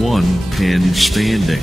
one pin standing.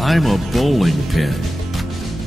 I'm a bowling pin.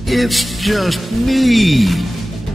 It's just me.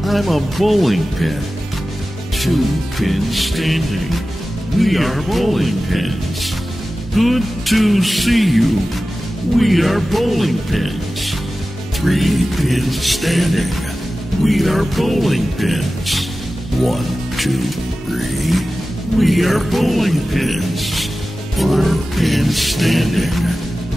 I'm a bowling pin. Two pins standing. We are bowling pins. Good to see you. We are bowling pins. Three pins standing. We are bowling pins.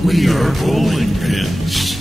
We are bowling pins.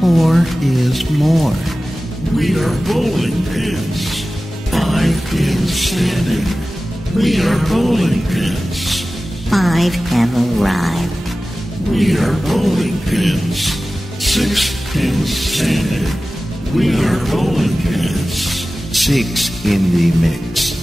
Four is more. We are bowling pins. Five pins standing. We are bowling pins. Five have arrived. We are bowling pins. Six pins standing. We are bowling pins. Six in the mix.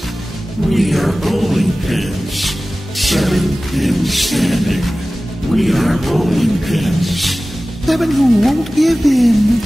We are bowling pins. Seven pins standing. We are bowling pins. Seven who won't give in.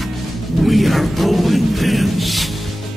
We are bowling pins.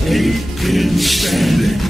Eight pins standing.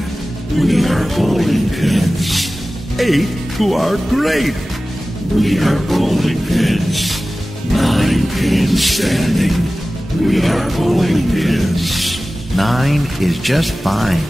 We are bowling pins. Eight who are great. We are bowling pins. Nine pins standing. We are bowling pins. Nine is just fine.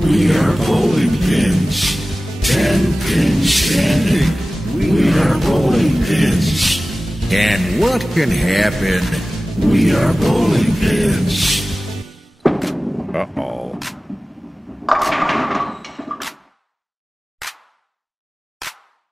We are bowling pins. Ten pins standing. We are bowling pins. And what can happen? We are bowling pins. Uh oh.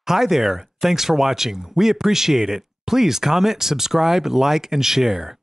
Hi there. Thanks for watching. We appreciate it. Please comment, subscribe, like, and share.